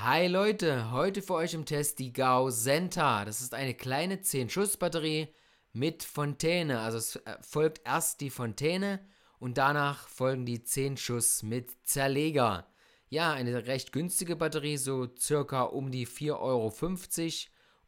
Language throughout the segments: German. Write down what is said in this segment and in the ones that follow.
Hi Leute, heute für euch im Test die Gao Senta. Das ist eine kleine 10-Schuss-Batterie mit Fontäne. Also es äh, folgt erst die Fontäne und danach folgen die 10 Schuss mit Zerleger. Ja, eine recht günstige Batterie, so circa um die 4,50 Euro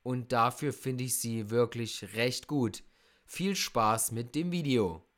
und dafür finde ich sie wirklich recht gut. Viel Spaß mit dem Video.